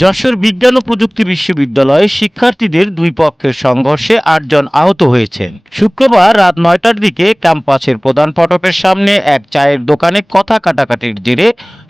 যশোর বিজ্ঞান ও প্রযুক্তি বিশ্ববিদ্যালয়ে শিক্ষার্থীদের দুই পক্ষের সংঘর্ষে আটজন আহত হয়েছেন। শুক্রবার রাত নয়টার দিকে ক্যাম্পাসের প্রধান ফটকের সামনে এক চায়ের দোকানে কথা কাটাকাটির জেরে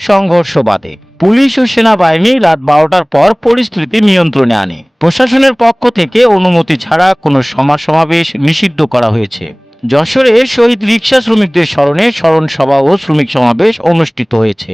সংঘর্ষ বাধে। পুলিশ ও সেনাবাহিনী রাত বারোটার পর পরিস্থিতি নিয়ন্ত্রণে আনে। প্রশাসনের পক্ষ থেকে অনুমতি ছাড়া কোনো সমাজ সমাবেশ নিষিদ্ধ করা হয়েছে। যশোরে শহীদ রিক্সা শ্রমিকদের স্মরণে স্মরণ সভা ও শ্রমিক সমাবেশ অনুষ্ঠিত হয়েছে।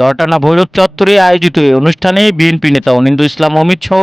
দরটানা ভৈরব চত্বরে আয়োজিত এই অনুষ্ঠানে বিএনপি নেতা অনিন্দ ইসলাম, অমিত সহ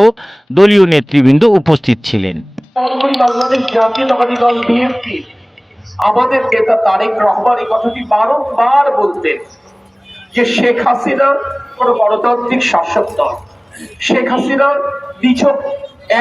দলীয় নেতৃবৃন্দ উপস্থিত ছিলেন। আমাদের নেতা তারেক রহমান এই কথাটি বারংবার বলতেন যে শেখ হাসিনা কোন গণতান্ত্রিক শাসক দল, শেখ হাসিনা নিছক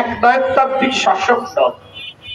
এক নায়কতান্ত্রিক শাসক দল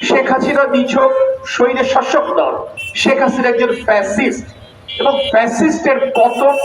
শেখ হাসিনা নিছক শৈল শাসক দল। শেখ হাসিনা একজন ফ্যাসিস্ট এবং ফ্যাসিস্টের পতন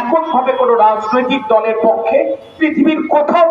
এককভাবে কোন রাজনৈতিক দলের পক্ষে পৃথিবীর কোথাও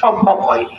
সম্ভব হয়নি।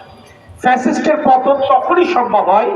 ফ্যাসিস্টের পতন তখনই সম্ভব হয়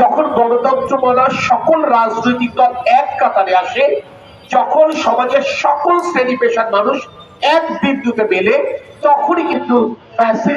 যখন গণতন্ত্র মানা সকল রাজনৈতিক দল এক কাতারে আসে, যখন সমাজের সকল শ্রেণি পেশার মানুষ এক বিন্দুতে মেলে, তখনই কিন্তু ঘটে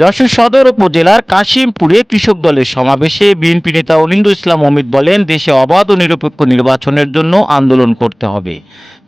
যশোর সদর উপজেলার কাশিমপুরে কৃষক দলের সমাবেশে বিএনপি নেতা অনিন্দ ইসলাম অমিত বলেন, দেশে অবাধ ও নিরপেক্ষ নির্বাচনের জন্য আন্দোলন করতে হবে।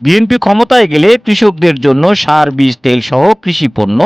বিএনপি ক্ষমতায় গেলে কৃষকদের জন্য সার, বীজ, তেল সহ কৃষি পণ্য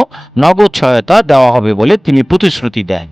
নগদ সহায়তা দেওয়া হবে বলে তিনি প্রতিশ্রুতি দেন।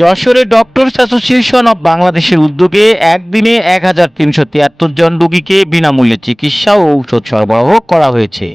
যশোরে ডক্টরস অ্যাসোসিয়েশন অব বাংলাদেশের উদ্যোগে একদিনে এক হাজার তিনশো তিয়াত্তর জন রোগীকে বিনামূল্যে চিকিৎসা ও ঔষধ সরবরাহ করা হয়েছে।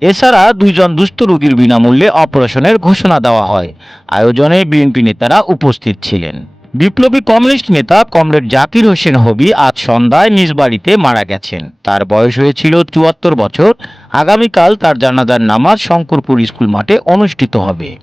এছাড়া দুইজন দুস্থ রোগীর বিনামূল্যে অপারেশনের ঘোষণা দেওয়া হয়। আয়োজনে বিএনপি নেতারা উপস্থিত ছিলেন। বিপ্লবী কমিউনিস্ট নেতা কমরেড জাকির হোসেন হবি আজ সন্ধ্যায় নিজ বাড়িতে মারা গেছেন। তার বয়স হয়েছিল চুয়াত্তর বছর। আগামীকাল তার জানাজার নামাজ শঙ্করপুর স্কুল মাঠে অনুষ্ঠিত হবে।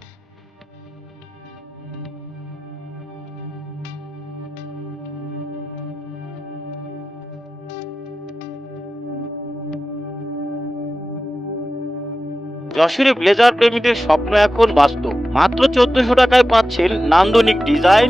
যশোরে ব্লেজার প্রেমীদের স্বপ্ন এখন বাস্তব। মাত্র চোদ্দশো টাকায় পাচ্ছেন নান্দনিক ডিজাইন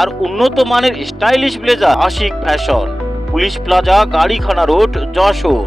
আর উন্নত মানের stylish blazer Ashik fashion. Police plaza, Garikhana road, Jashore.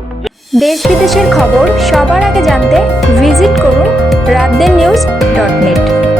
দেশ বিদেশের খবর সবার আগে জানতে ভিজিট করুন রাতদের নিউজ ডট নেট।